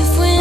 if we